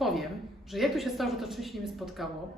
powiem, że jak to się stało, że to szczęście mnie spotkało,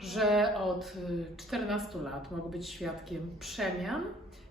że od y, 14 lat mogę być świadkiem przemian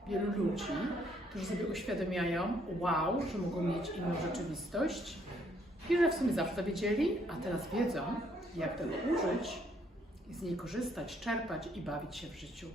wielu ludzi, którzy sobie uświadamiają, wow, że mogą mieć inną rzeczywistość i że w sumie zawsze to wiedzieli, a teraz wiedzą, jak tego użyć i z niej korzystać, czerpać i bawić się w życiu.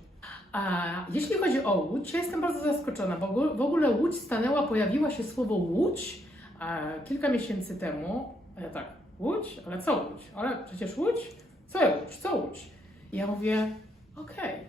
A jeśli chodzi o Łódź, ja jestem bardzo zaskoczona, bo w ogóle Łódź stanęła, pojawiła się słowo Łódź e, kilka miesięcy temu. Ja tak, Łódź? Ale co Łódź? Ale przecież Łódź? Co Łódź? Co Łódź? I ja mówię, okej,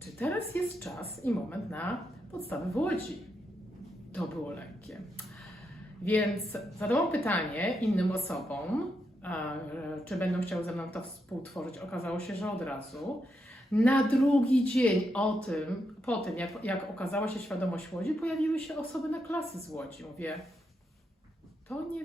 czy teraz jest czas i moment na podstawę w Łodzi? To było lekkie. Więc zadałam pytanie innym osobom, czy będą chciały ze mną to współtworzyć. Okazało się, że od razu. Na drugi dzień o tym, po tym, jak, jak okazała się świadomość Łodzi, pojawiły się osoby na klasy z Łodzi. Mówię,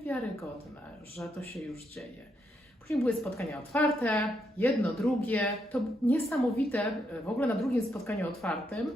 niewiarygodne, że to się już dzieje. Później były spotkania otwarte, jedno, drugie. To niesamowite, w ogóle na drugim spotkaniu otwartym,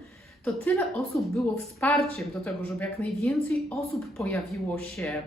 to tyle osób było wsparciem do tego, żeby jak najwięcej osób pojawiło się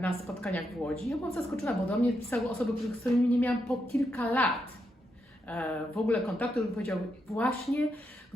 na spotkaniach w Łodzi. Ja byłam zaskoczona, bo do mnie pisały osoby, z którymi nie miałam po kilka lat e, w ogóle kontaktu, żeby powiedział właśnie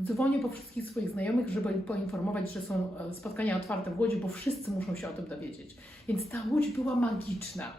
dzwonię po wszystkich swoich znajomych, żeby poinformować, że są e, spotkania otwarte w Łodzi, bo wszyscy muszą się o tym dowiedzieć. Więc ta Łódź była magiczna.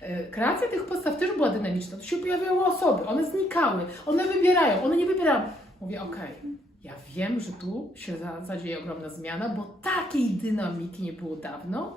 E, Kreacja tych postaw też była dynamiczna. Tu się pojawiały osoby, one znikały, one wybierają, one nie wybierają. Mówię, okej, ja wiem, że tu się za- zadzieje ogromna zmiana, bo takiej dynamiki nie było dawno.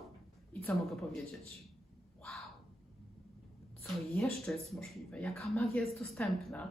I co mogę powiedzieć? Co jeszcze jest możliwe? Jaka magia jest dostępna?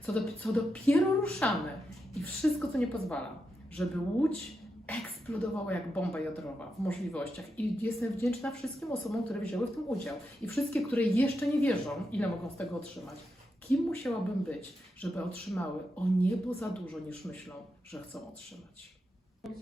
Co, do, co dopiero ruszamy? I wszystko, co nie pozwala, żeby Łódź eksplodowała jak bomba jądrowa w możliwościach. I jestem wdzięczna wszystkim osobom, które wzięły w tym udział. I wszystkie, które jeszcze nie wierzą, ile mogą z tego otrzymać. Kim musiałabym być, żeby otrzymały o niebo za dużo, niż myślą, że chcą otrzymać?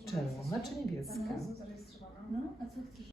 Czerwona czy niebieska? No, a co chcesz?